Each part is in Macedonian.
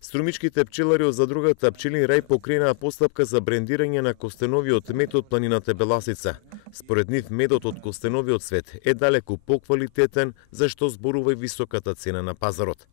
Струмичките пчелари од задругата Пчелин рај покренаа постапка за брендирање на костеновиот мед од планината Беласица. Според нив медот од костеновиот свет е далеку поквалитетен, зашто зборува и високата цена на пазарот.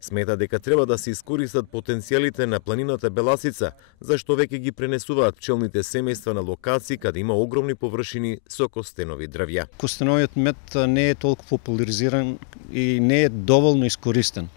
Смета дека треба да се искористат потенцијалите на планината Беласица, зашто веќе ги пренесуваат пчелните семејства на локации каде има огромни површини со костенови дрвја. Костеновиот мед не е толку популяризиран и не е доволно искористен.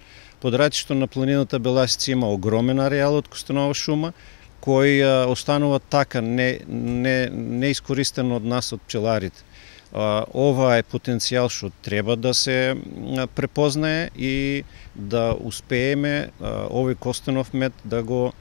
Подратишто на планината Беласица има огромен ареал од костанова шума, кој останува така не, не, не искористен од нас од пчеларите. Ова е потенцијал што треба да се препознае и да успееме овој костенов мед да го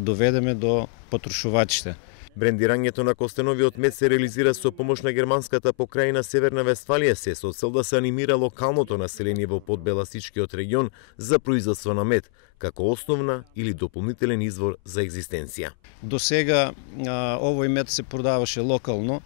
доведеме до потрошувачите. Брендирањето на костеновиот мед се реализира со помош на германската покрајна Северна Вестфалија се со цел да се анимира локалното население во подбеласичкиот регион за производство на мед, како основна или дополнителен извор за екзистенција. До сега овој мед се продаваше локално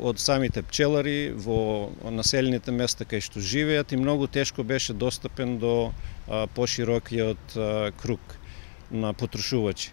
од самите пчелари во населените места кај што живеат и многу тешко беше достапен до поширокиот круг на потрошувачи.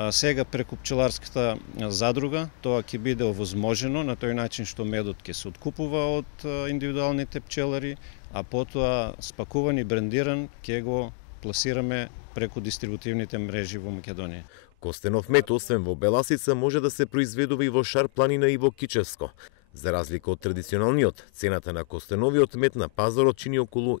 Сега преку пчеларската задруга тоа ќе биде овозможено на тој начин што медот ќе се откупува од индивидуалните пчелари, а потоа спакуван и брендиран ќе го пласираме преку дистрибутивните мрежи во Македонија. Костенов мед, освен во Беласица, може да се произведува и во Шар планина и во Кичевско. За разлика од традиционалниот, цената на костеновиот мед на пазарот чини околу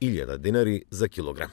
1000 денари за килограм.